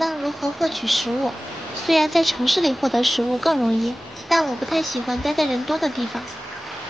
浪如何获取食物。虽然在城市里获得食物更容易，但我不太喜欢待在人多的地方。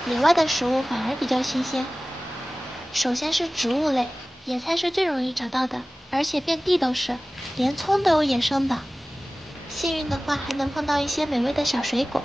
野外的食物反而比较新鲜。首先是植物类，野菜是最容易找到的，而且遍地都是，连葱都有野生的。幸运的话还能碰到一些美味的小水果。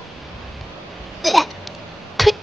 呸！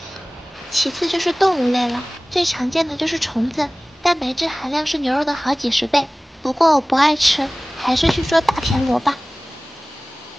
其次就是动物类了，最常见的就是虫子，蛋白质含量是牛肉的好几十倍。不过我不爱吃，还是去说大田螺吧。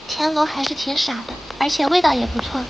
田螺还是挺傻的，而且味道也不错，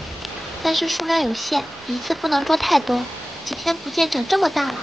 但是数量有限，一次不能捉太多。几天不见，长这么大了。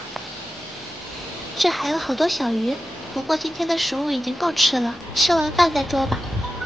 这还有好多小鱼，不过今天的食物已经够吃了，吃完饭再捉吧。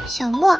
小莫，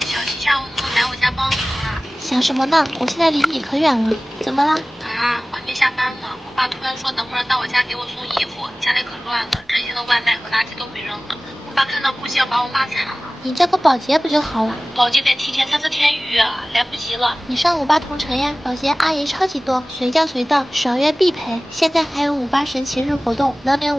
小七下午能来我家帮忙啊？想什么呢？我现在离你可远了，怎么了？啊，快别下班了，我爸突然说等会儿到我家给我送衣服，家里可乱了，这些的外卖和垃圾都没扔呢。我爸看到估计要把我骂惨了。你叫个保洁不就好了？保洁得提前三四天预约，来不及了。你上五八同城呀，保洁阿姨超级多，随叫随到，爽约必赔。现在还有五八神奇日活动，能领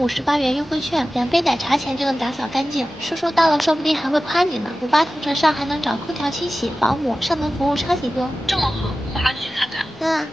五十八元优惠券，两杯奶茶钱就能打扫干净。叔叔到了，说不定还会夸你呢。五八同城上还能找空调清洗、保姆，上门服务超级多。这么好，我马上去看看。嗯，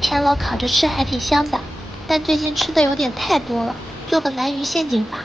田螺烤着吃还挺香的，但最近吃的有点太多了，做个蓝鱼陷阱吧。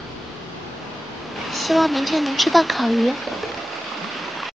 希望明天能吃到烤鱼。